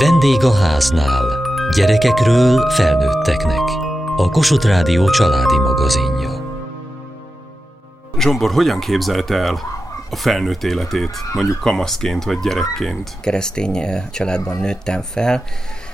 Vendég a háznál. Gyerekekről felnőtteknek. A Kossuth Rádió családi magazinja. Zsombor, hogyan képzelte el a felnőtt életét, mondjuk kamaszként vagy gyerekként? Keresztény családban nőttem fel,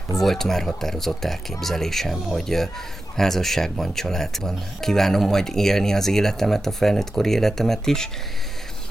volt már határozott elképzelésem, hogy házasságban, családban kívánom majd élni az életemet, a felnőttkori életemet is.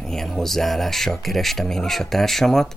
Ilyen hozzáállással kerestem én is a társamat.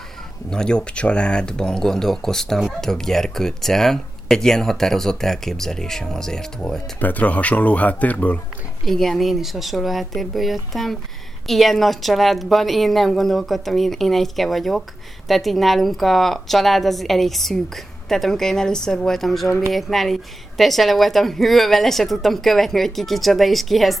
Nagyobb családban gondolkoztam, több gyerkőccel. Egy ilyen határozott elképzelésem azért volt. Petra hasonló háttérből? Igen, én is hasonló háttérből jöttem. Ilyen nagy családban én nem gondolkodtam, én, én egyke vagyok. Tehát így nálunk a család az elég szűk tehát amikor én először voltam zsombiéknál, így teljesen le voltam hűlve, le se tudtam követni, hogy ki kicsoda és kihez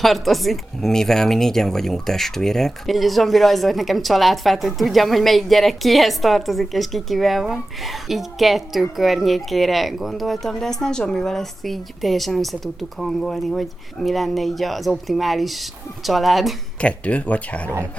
tartozik. Mivel mi négyen vagyunk testvérek. Így a zsombi rajzolt nekem családfát, hogy tudjam, hogy melyik gyerek kihez tartozik és ki kivel van. Így kettő környékére gondoltam, de aztán zsombival ezt így teljesen össze tudtuk hangolni, hogy mi lenne így az optimális család. Kettő vagy három.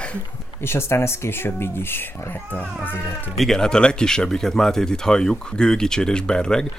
És aztán ez később így is lett az életünk. Igen, hát a legkisebbiket, Mátét itt halljuk, Gőgicsér és Berreg.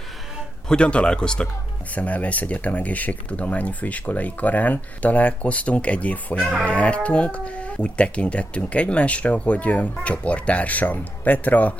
Hogyan találkoztak? A Szemelweis Egyetem Egészségtudományi Főiskolai Karán találkoztunk, egy év folyamra jártunk. Úgy tekintettünk egymásra, hogy csoporttársam Petra,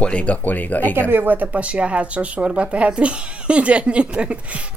kolléga, kolléga, Nekem igen. ő volt a pasi a hátsó sorba, tehát így ennyit.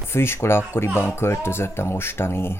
A főiskola akkoriban költözött a mostani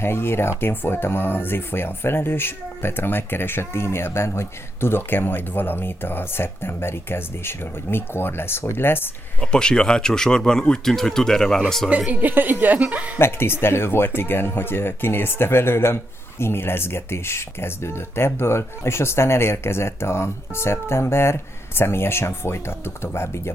helyére. Én voltam az évfolyam felelős. Petra megkeresett e-mailben, hogy tudok-e majd valamit a szeptemberi kezdésről, hogy mikor lesz, hogy lesz. A pasi a hátsó sorban úgy tűnt, hogy tud erre válaszolni. igen, igen. Megtisztelő volt, igen, hogy kinézte belőlem e-mailezgetés kezdődött ebből, és aztán elérkezett a szeptember, személyesen folytattuk tovább így a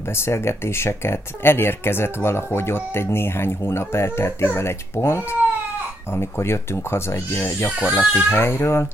beszélgetéseket. Elérkezett valahogy ott egy néhány hónap elteltével egy pont, amikor jöttünk haza egy gyakorlati helyről,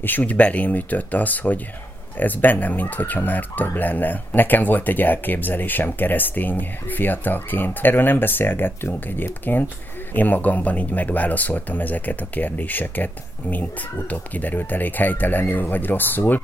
és úgy belém ütött az, hogy ez bennem, mintha már több lenne. Nekem volt egy elképzelésem keresztény fiatalként. Erről nem beszélgettünk egyébként. Én magamban így megválaszoltam ezeket a kérdéseket, mint utóbb kiderült elég helytelenül vagy rosszul.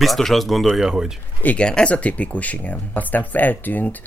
Biztos azt gondolja, hogy... Igen, ez a tipikus, igen. Aztán feltűnt,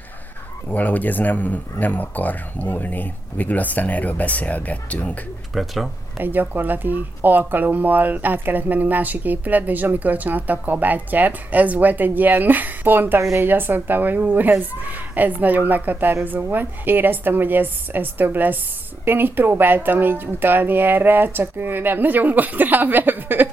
valahogy ez nem, nem akar múlni. Végül aztán erről beszélgettünk. Petra? Egy gyakorlati alkalommal át kellett menni másik épületbe, és Zsomi kölcsön adta a kabátját. Ez volt egy ilyen pont, amire így azt mondtam, hogy hú, ez, ez nagyon meghatározó volt. Éreztem, hogy ez, ez több lesz. Én így próbáltam így utalni erre, csak ő nem nagyon volt rá vevő.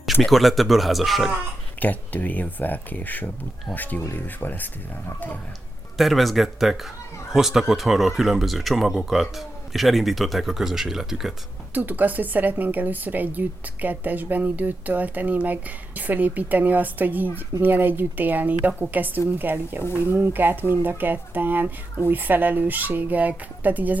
Mikor lett ebből házasság? Kettő évvel később, most júliusban lesz 16 éve. Tervezgettek, hoztak otthonról különböző csomagokat, és elindították a közös életüket. Tudtuk azt, hogy szeretnénk először együtt kettesben időt tölteni, meg fölépíteni azt, hogy így milyen együtt élni. Akkor kezdtünk el ugye új munkát mind a ketten, új felelősségek. Tehát így az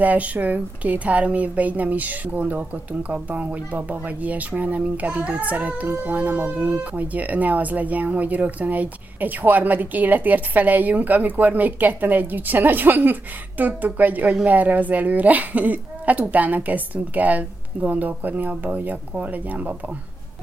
első két-három évben így nem is gondolkodtunk abban, hogy baba vagy ilyesmi, hanem inkább időt szerettünk volna magunk, hogy ne az legyen, hogy rögtön egy, egy harmadik életért feleljünk, amikor még ketten együtt se nagyon tudtuk, hogy, hogy merre az előre. Hát utána kezdtünk el gondolkodni abba, hogy akkor legyen baba.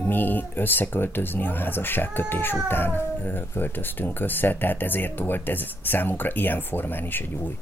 Mi összeköltözni a házasságkötés után költöztünk össze, tehát ezért volt ez számunkra ilyen formán is egy új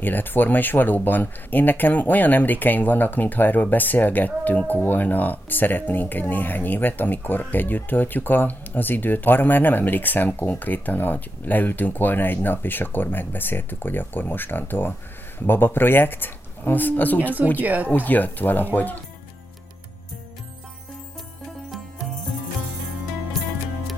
életforma, és valóban én nekem olyan emlékeim vannak, mintha erről beszélgettünk volna, szeretnénk egy néhány évet, amikor együtt töltjük a, az időt. Arra már nem emlékszem konkrétan, hogy leültünk volna egy nap, és akkor megbeszéltük, hogy akkor mostantól baba projekt, az, az, úgy, az úgy, úgy, jött. úgy jött valahogy. Igen.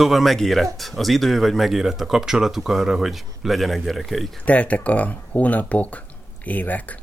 Szóval megérett az idő, vagy megérett a kapcsolatuk arra, hogy legyenek gyerekeik? Teltek a hónapok, évek.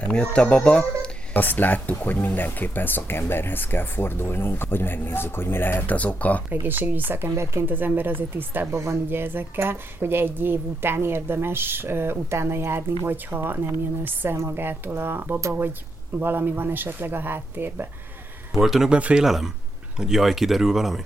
Nem jött a baba. Azt láttuk, hogy mindenképpen szakemberhez kell fordulnunk, hogy megnézzük, hogy mi lehet az oka. Egészségügyi szakemberként az ember azért tisztában van ugye ezekkel, hogy egy év után érdemes uh, utána járni, hogyha nem jön össze magától a baba, hogy valami van esetleg a háttérben. Volt önökben félelem? Hogy jaj, kiderül valami?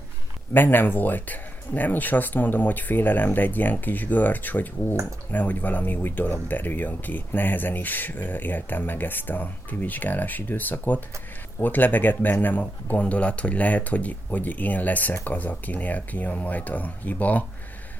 Bennem volt. Nem is azt mondom, hogy félelem, de egy ilyen kis görcs, hogy ú, nehogy valami új dolog derüljön ki. Nehezen is éltem meg ezt a kivizsgálás időszakot. Ott lebegett bennem a gondolat, hogy lehet, hogy, hogy én leszek az, akinél kijön majd a hiba.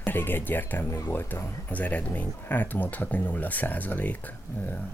Elég egyértelmű volt az eredmény. Hát mondhatni nulla százalék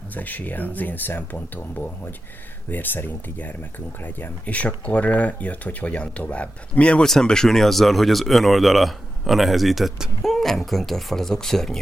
az esélye az én szempontomból, hogy vérszerinti gyermekünk legyen. És akkor jött, hogy hogyan tovább. Milyen volt szembesülni azzal, hogy az ön oldala a nehezített? Nem köntörfalazok, szörnyű.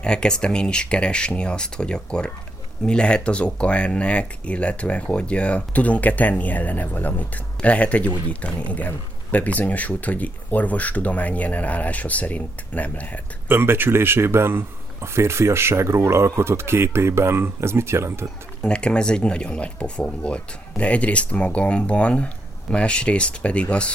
Elkezdtem én is keresni azt, hogy akkor mi lehet az oka ennek, illetve hogy uh, tudunk-e tenni ellene valamit. Lehet-e gyógyítani, igen. Bebizonyosult, hogy orvostudomány ilyen állása szerint nem lehet. Önbecsülésében, a férfiasságról alkotott képében ez mit jelentett? Nekem ez egy nagyon nagy pofon volt. De egyrészt magamban, másrészt pedig az,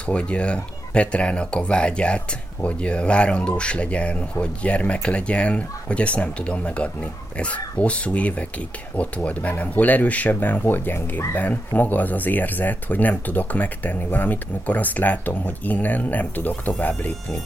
hogy Petrának a vágyát, hogy várandós legyen, hogy gyermek legyen, hogy ezt nem tudom megadni. Ez hosszú évekig ott volt bennem, hol erősebben, hol gyengébben. Maga az az érzet, hogy nem tudok megtenni valamit, amikor azt látom, hogy innen nem tudok tovább lépni.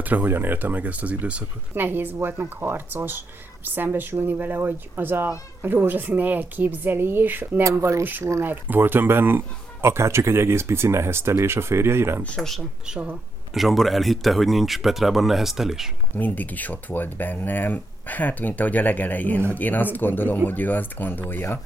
Petra hogyan élte meg ezt az időszakot? Nehéz volt, meg harcos szembesülni vele, hogy az a rózsaszín elképzelés nem valósul meg. Volt önben akár csak egy egész pici neheztelés a férje iránt? Sose, soha. Zsombor elhitte, hogy nincs Petrában neheztelés? Mindig is ott volt bennem. Hát, mint ahogy a legelején, hogy én azt gondolom, hogy ő azt gondolja.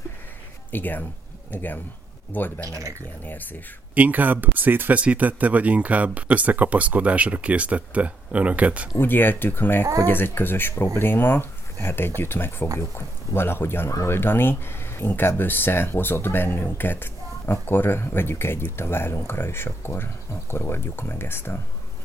Igen, igen, volt bennem egy ilyen érzés. Inkább szétfeszítette, vagy inkább összekapaszkodásra késztette önöket? Úgy éltük meg, hogy ez egy közös probléma, tehát együtt meg fogjuk valahogyan oldani. Inkább összehozott bennünket, akkor vegyük együtt a vállunkra, és akkor, akkor oldjuk meg ezt a,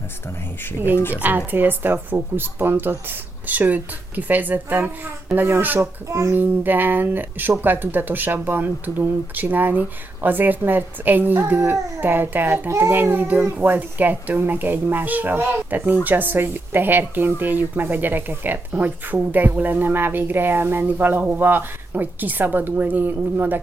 ezt a nehézséget. Igen, áthelyezte a fókuszpontot sőt, kifejezetten nagyon sok minden sokkal tudatosabban tudunk csinálni, azért, mert ennyi idő telt el, tehát hogy ennyi időnk volt kettőnknek egymásra. Tehát nincs az, hogy teherként éljük meg a gyerekeket, hogy fú, de jó lenne már végre elmenni valahova, hogy kiszabadulni úgymond a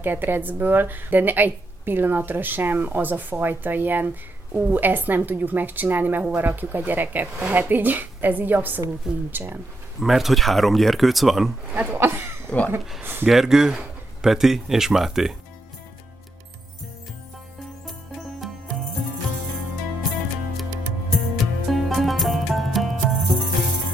ketrecből, de egy pillanatra sem az a fajta ilyen ú, ezt nem tudjuk megcsinálni, mert hova rakjuk a gyereket. Tehát így, ez így abszolút nincsen. Mert hogy három gyerkőc van? Hát van. Van. Gergő, Peti és Máté.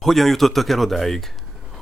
Hogyan jutottak el odáig?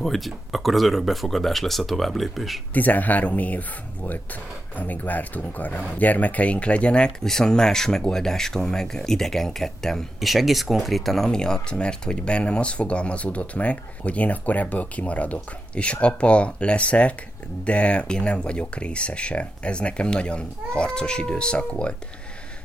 Hogy akkor az örökbefogadás lesz a tovább lépés. 13 év volt amíg vártunk arra, hogy gyermekeink legyenek, viszont más megoldástól meg idegenkedtem. És egész konkrétan amiatt, mert hogy bennem az fogalmazódott meg, hogy én akkor ebből kimaradok. És apa leszek, de én nem vagyok részese. Ez nekem nagyon harcos időszak volt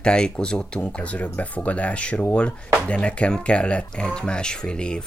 tájékozottunk az örökbefogadásról, de nekem kellett egy másfél év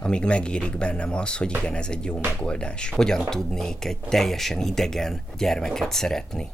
amíg megérik bennem az, hogy igen, ez egy jó megoldás. Hogyan tudnék egy teljesen idegen gyermeket szeretni?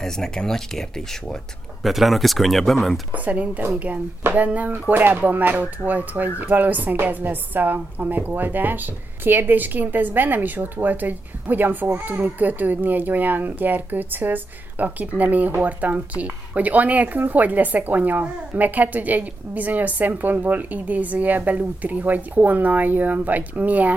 Ez nekem nagy kérdés volt. Petrának ez könnyebben ment? Szerintem igen. Bennem korábban már ott volt, hogy valószínűleg ez lesz a, a megoldás. Kérdésként ez bennem is ott volt, hogy hogyan fogok tudni kötődni egy olyan gyerkőchöz, akit nem én hordtam ki. Hogy anélkül hogy leszek anya. Meg hát, hogy egy bizonyos szempontból idézőjelbe lútri, hogy honnan jön, vagy milyen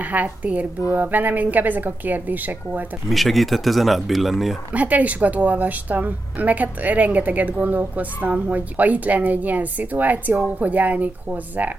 háttérből. Bennem inkább ezek a kérdések voltak. Mi segített ezen átbillennie? Hát elég sokat olvastam, meg hát rengeteget gondolkoztam, hogy ha itt lenne egy ilyen szituáció, hogy állnék hozzá.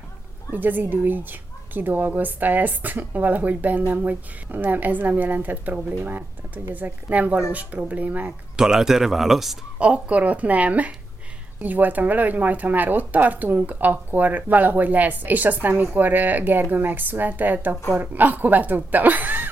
Így az idő így kidolgozta ezt valahogy bennem, hogy nem, ez nem jelentett problémát. Tehát, hogy ezek nem valós problémák. Talált erre választ? Akkor ott nem. Így voltam vele, hogy majd, ha már ott tartunk, akkor valahogy lesz. És aztán, mikor Gergő megszületett, akkor, akkor már tudtam.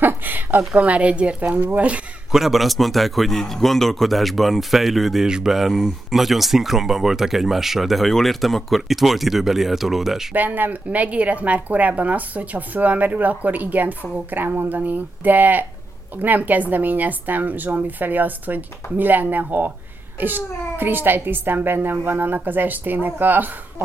akkor már egyértelmű volt. Korábban azt mondták, hogy így gondolkodásban, fejlődésben nagyon szinkronban voltak egymással, de ha jól értem, akkor itt volt időbeli eltolódás. Bennem megérett már korábban azt, hogy ha fölmerül, akkor igent fogok rá mondani. De nem kezdeményeztem Zsombi felé azt, hogy mi lenne, ha és kristálytisztán bennem van annak az estének a, a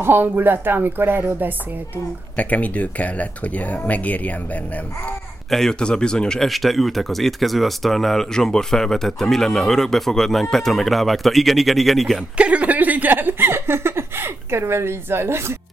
hangulata, amikor erről beszéltünk. Nekem idő kellett, hogy megérjen bennem. Eljött ez a bizonyos este, ültek az étkezőasztalnál, Zsombor felvetette, mi lenne, ha örökbe fogadnánk, Petra meg rávágta, igen, igen, igen, igen. Körülbelül igen. Körülbelül így zajlott.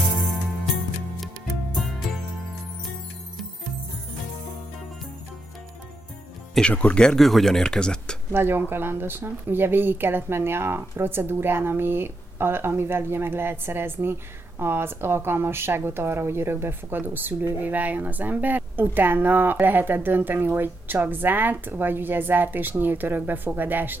És akkor Gergő hogyan érkezett? Nagyon kalandosan. Ugye végig kellett menni a procedúrán, ami, a, amivel ugye meg lehet szerezni az alkalmasságot arra, hogy örökbefogadó szülővé váljon az ember. Utána lehetett dönteni, hogy csak zárt, vagy ugye zárt és nyílt örökbefogadást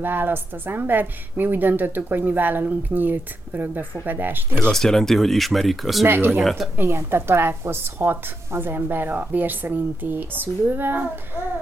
választ az ember. Mi úgy döntöttük, hogy mi vállalunk nyílt örökbefogadást. Ez azt jelenti, hogy ismerik a szülőanyát? Ne, igen, igen, tehát találkozhat az ember a vérszerinti szülővel,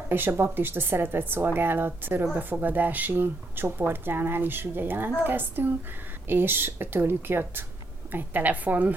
és a Baptista Szeretett Szolgálat örökbefogadási csoportjánál is ugye jelentkeztünk, és tőlük jött egy telefon,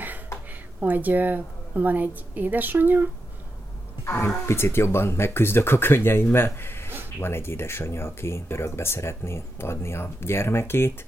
hogy van egy édesanyja. Én picit jobban megküzdök a könnyeimmel van egy édesanyja, aki örökbe szeretné adni a gyermekét.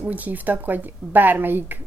Úgy hívtak, hogy bármelyik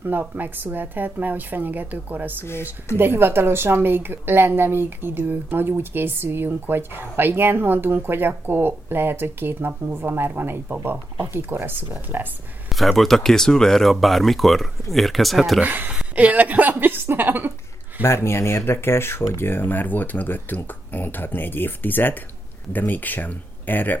nap megszülethet, mert hogy fenyegető koraszülés. De hivatalosan még lenne még idő, hogy úgy készüljünk, hogy ha igen mondunk, hogy akkor lehet, hogy két nap múlva már van egy baba, aki koraszülött lesz. Fel voltak készülve erre a bármikor érkezhetre? Nem. Én legalábbis nem. Bármilyen érdekes, hogy már volt mögöttünk mondhatni egy évtized, de mégsem. Erre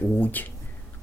úgy,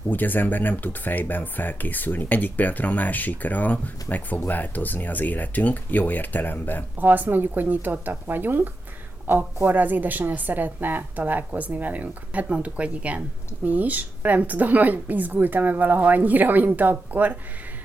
úgy az ember nem tud fejben felkészülni. Egyik pillanatra a másikra meg fog változni az életünk, jó értelemben. Ha azt mondjuk, hogy nyitottak vagyunk, akkor az édesanyja szeretne találkozni velünk. Hát mondtuk, hogy igen, mi is. Nem tudom, hogy izgultam-e valaha annyira, mint akkor.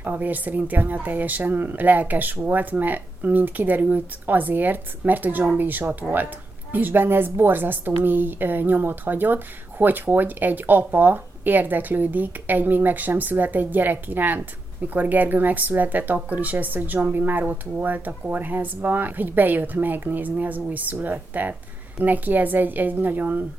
A vérszerinti anya teljesen lelkes volt, mert mint kiderült azért, mert a John is ott volt és benne ez borzasztó mély nyomot hagyott, hogy hogy egy apa érdeklődik egy még meg sem született gyerek iránt. Mikor Gergő megszületett, akkor is ez, hogy Zsombi már ott volt a kórházba, hogy bejött megnézni az újszülöttet. Neki ez egy, egy nagyon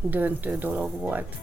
döntő dolog volt.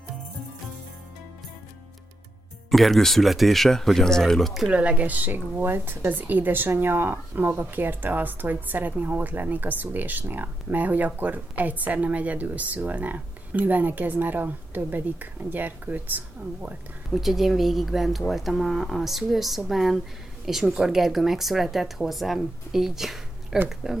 Gergő születése hogyan Külön, zajlott? Különlegesség volt. Az édesanyja maga kérte azt, hogy szeretné, ha ott lennék a szülésnél, mert hogy akkor egyszer nem egyedül szülne. Mivel neki ez már a többedik gyerkőc volt. Úgyhogy én végig bent voltam a, a szülőszobán, és mikor Gergő megszületett hozzám, így rögtön.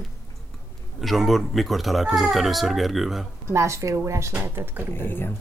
Zsombor, mikor találkozott először Gergővel? Másfél órás lehetett körülbelül. Igen.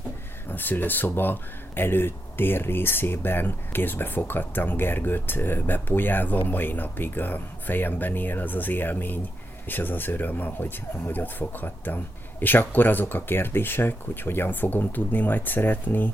A szülőszoba előtt tér részében kézbe foghattam Gergőt bepójálva, mai napig a fejemben él az az élmény, és az az öröm, ahogy, ahogy ott foghattam. És akkor azok a kérdések, hogy hogyan fogom tudni majd szeretni,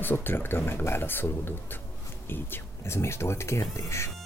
az ott rögtön megválaszolódott. Így. Ez miért volt kérdés?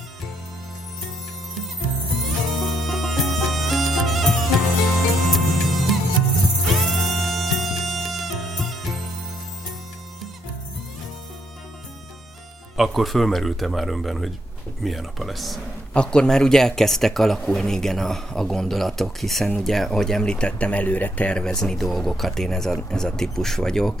Akkor fölmerült-e már önben, hogy milyen apa lesz? Akkor már ugye elkezdtek alakulni igen a, a gondolatok, hiszen ugye, ahogy említettem, előre tervezni dolgokat, én ez a, ez a típus vagyok,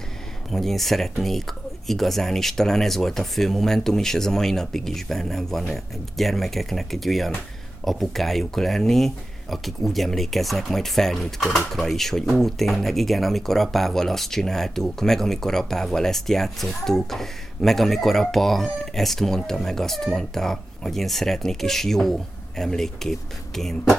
hogy én szeretnék igazán is, talán ez volt a fő momentum, és ez a mai napig is bennem van, egy gyermekeknek egy olyan apukájuk lenni, akik úgy emlékeznek majd felnőtt korukra is, hogy ú, tényleg, igen, amikor apával azt csináltuk, meg amikor apával ezt játszottuk, meg amikor apa ezt mondta, meg azt mondta, hogy én szeretnék is jó emlékképként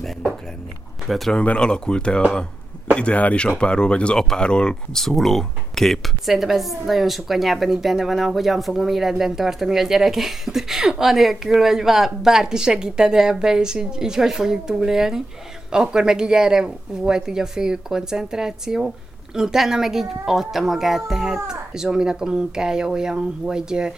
bennük lenni. Petra, amiben alakult-e a ideális apáról, vagy az apáról szóló kép? Szerintem ez nagyon sok anyában így benne van, hogyan fogom életben tartani a gyereket, anélkül, hogy bárki segítene ebbe, és így, így hogy fogjuk túlélni. Akkor meg így erre volt így a fő koncentráció. Utána meg így adta magát, tehát Zsombinak a munkája olyan, hogy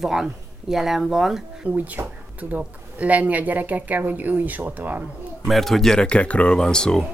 van, jelen van, úgy tudok lenni a gyerekekkel, hogy ő is ott van. Mert hogy gyerekekről van szó.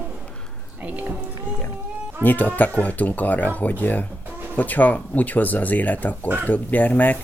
Igen. Igen. Nyitottak voltunk arra, hogy hogyha úgy hozza az élet, akkor több gyermek,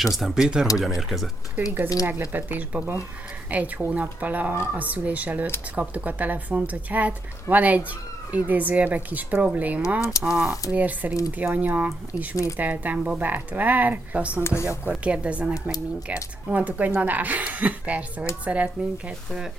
És aztán Péter hogyan érkezett? Ő igazi meglepetés baba. Egy hónappal a, a szülés előtt kaptuk a telefont, hogy hát van egy idézőjelbe kis probléma. A vérszerinti anya ismételten babát vár. Azt mondta, hogy akkor kérdezzenek meg minket. Mondtuk, hogy na, na, persze, hogy szeretnénk, hát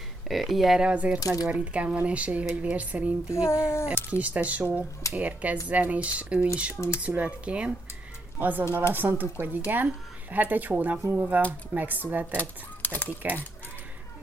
ilyenre azért nagyon ritkán van esély, hogy vérszerinti kistesó érkezzen, és ő is újszülöttként. Azonnal azt mondtuk, hogy igen. Hát egy hónap múlva megszületett Petike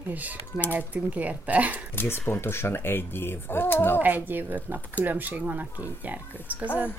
és mehettünk érte. Egész pontosan egy év, öt nap. Egy év, öt nap. Különbség van a két gyerkőc között.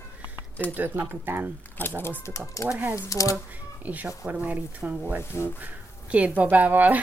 Őt öt nap után hazahoztuk a kórházból, és akkor már itthon voltunk két babával.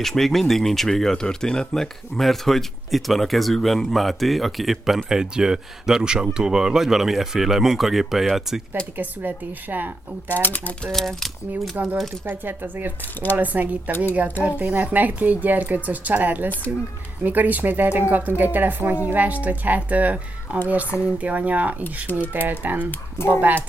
És még mindig nincs vége a történetnek, mert hogy itt van a kezükben Máté, aki éppen egy darus autóval, vagy valami eféle munkagéppel játszik. Petike születése után, hát ö, mi úgy gondoltuk, hogy hát azért valószínűleg itt a vége a történetnek, két gyerköcös család leszünk. Mikor ismételten kaptunk egy telefonhívást, hogy hát ö, a vérszerinti anya ismételten babát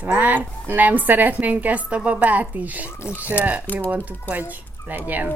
vár. Nem szeretnénk ezt a babát is, és ö, mi mondtuk, hogy legyen.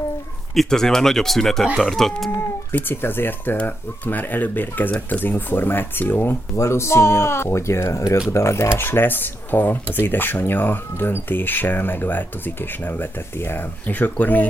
Itt azért már nagyobb szünetet tartott. Picit azért uh, ott már előbb érkezett az információ. Valószínű, hogy uh, rögbeadás lesz, ha az édesanyja döntése megváltozik és nem veteti el. És akkor mi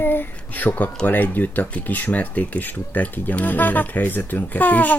sokakkal együtt, akik ismerték és tudták így a mi élethelyzetünket is,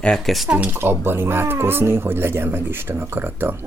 elkezdtünk abban imádkozni, hogy legyen meg Isten akarata.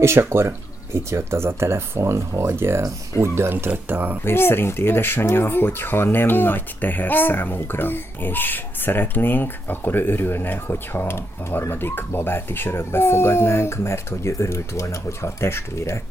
És akkor itt jött az a telefon, hogy úgy döntött a vérszerint édesanyja, hogy ha nem nagy teher számunkra, és szeretnénk, akkor ő örülne, hogyha a harmadik babát is örökbe fogadnánk, mert hogy ő örült volna, hogyha a testvérek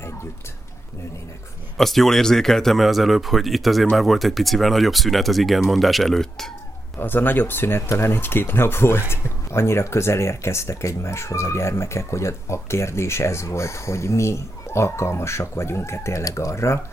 együtt nőnének fel. Azt jól érzékeltem-e az előbb, hogy itt azért már volt egy picivel nagyobb szünet az igenmondás előtt? Az a nagyobb szünet talán egy-két nap volt. Annyira közel érkeztek egymáshoz a gyermekek, hogy a, a kérdés ez volt, hogy mi alkalmasak vagyunk-e tényleg arra,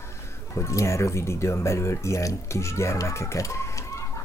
hogy ilyen rövid időn belül ilyen kis gyermekeket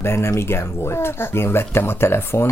Bennem igen volt. Én vettem a telefon,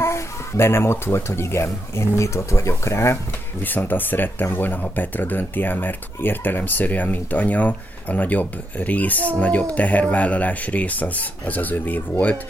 bennem ott volt, hogy igen, én nyitott vagyok rá, viszont azt szerettem volna, ha Petra dönti el, mert értelemszerűen, mint anya, a nagyobb rész, nagyobb tehervállalás rész az az, az övé volt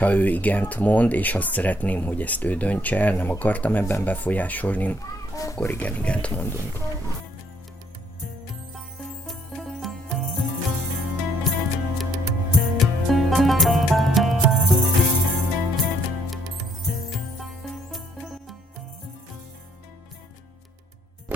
ha ő igent mond, és azt szeretném, hogy ezt ő döntse el, nem akartam ebben befolyásolni, akkor igen, igent mondunk.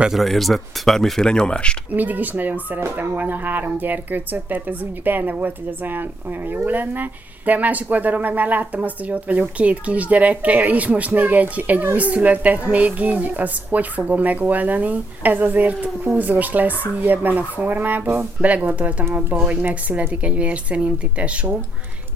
Petra érzett bármiféle nyomást? Mindig is nagyon szerettem volna három gyerkőcöt, tehát ez úgy benne volt, hogy az olyan, olyan jó lenne. De a másik oldalról meg már láttam azt, hogy ott vagyok két kisgyerekkel, és most még egy, egy újszülöttet, még így, az hogy fogom megoldani. Ez azért húzós lesz így ebben a formában. Belegondoltam abba, hogy megszületik egy vérszerinti tesó,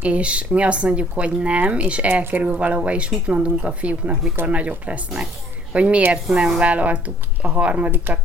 és mi azt mondjuk, hogy nem, és elkerül valahova, és mit mondunk a fiúknak, mikor nagyok lesznek hogy miért nem vállaltuk a harmadikat,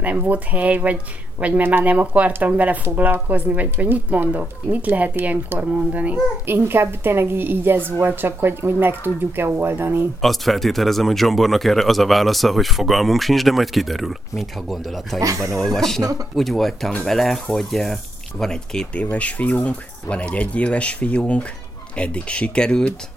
nem volt hely, vagy, vagy mert már nem akartam vele foglalkozni, vagy, vagy mit mondok? Mit lehet ilyenkor mondani? Inkább tényleg így, így ez volt, csak hogy, hogy meg tudjuk-e oldani. Azt feltételezem, hogy Zsombornak erre az a válasza, hogy fogalmunk sincs, de majd kiderül. Mintha gondolataimban olvasna. Úgy voltam vele, hogy eh, van egy két éves fiunk, van egy egyéves fiunk, eddig sikerült,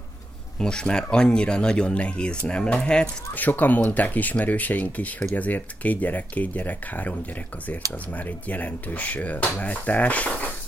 most már annyira nagyon nehéz nem lehet. Sokan mondták ismerőseink is, hogy azért két gyerek, két gyerek, három gyerek azért az már egy jelentős váltás.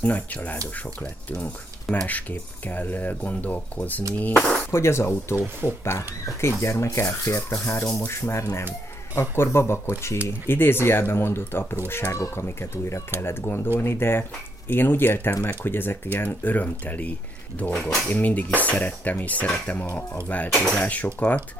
Nagy családosok lettünk. Másképp kell gondolkozni, hogy az autó, hoppá, a két gyermek elfért, a három most már nem akkor babakocsi, idézőjelben mondott apróságok, amiket újra kellett gondolni, de én úgy éltem meg, hogy ezek ilyen örömteli dolgok. Én mindig is szerettem és szeretem a, a változásokat.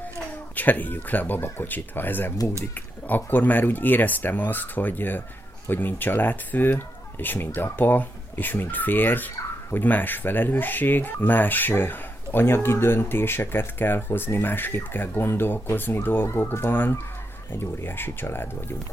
Cseréljük le a babakocsit, ha ezen múlik. Akkor már úgy éreztem azt, hogy, hogy mint családfő, és mint apa, és mint férj, hogy más felelősség, más anyagi döntéseket kell hozni, másképp kell gondolkozni dolgokban. Egy óriási család vagyunk.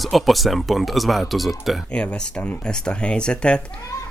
Az apa szempont, az változott-e? Élveztem ezt a helyzetet.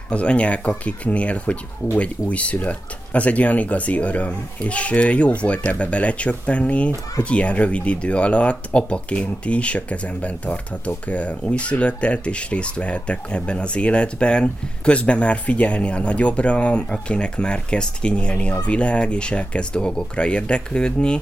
Az anyák, akiknél, hogy hú, egy újszülött, az egy olyan igazi öröm, és jó volt ebbe belecsöppenni, hogy ilyen rövid idő alatt apaként is a kezemben tarthatok újszülöttet, és részt vehetek ebben az életben. Közben már figyelni a nagyobbra, akinek már kezd kinyílni a világ, és elkezd dolgokra érdeklődni,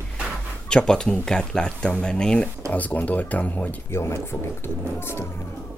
csapatmunkát láttam benne. Én azt gondoltam, hogy jó meg fogjuk tudni osztani.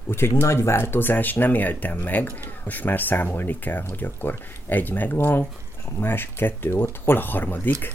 Úgyhogy nagy változást nem éltem meg, most már számolni kell, hogy akkor egy megvan, a másik kettő ott, hol a harmadik,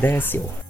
de ez jó.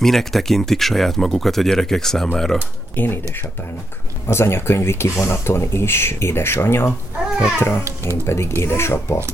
Minek tekintik saját magukat a gyerekek számára? Én édesapának. Az anyakönyvi kivonaton is édesanya, Petra, én pedig édesapa.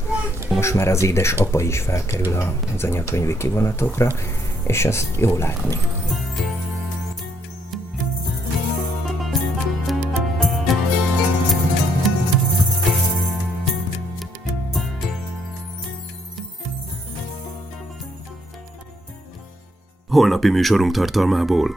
Most már az édesapa is felkerül az anyakönyvi kivonatokra, és ezt jó látni. Holnapi műsorunk tartalmából.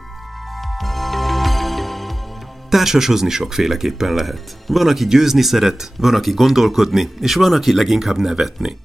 Társasozni sokféleképpen lehet. Van, aki győzni szeret, van, aki gondolkodni, és van, aki leginkább nevetni.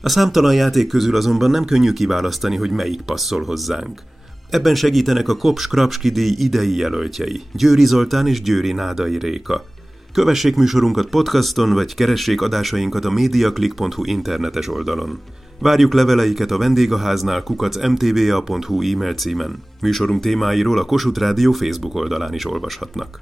A számtalan játék közül azonban nem könnyű kiválasztani, hogy melyik passzol hozzánk. Ebben segítenek a Kops Krapski díj idei jelöltjei, Győri Zoltán és Győri Nádai Réka. Kövessék műsorunkat podcaston, vagy keressék adásainkat a mediaclick.hu internetes oldalon. Várjuk leveleiket a vendégháznál kukacmtva.hu e-mail címen. Műsorunk témáiról a Kossuth Rádió Facebook oldalán is olvashatnak.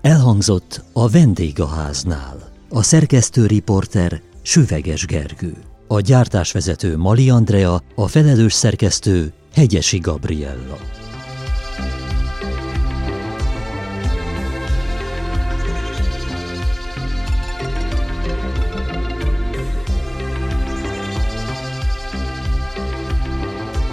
Elhangzott a vendégháznál. A szerkesztő riporter Süveges Gergő. A gyártásvezető Mali Andrea, a felelős szerkesztő Hegyesi Gabriella.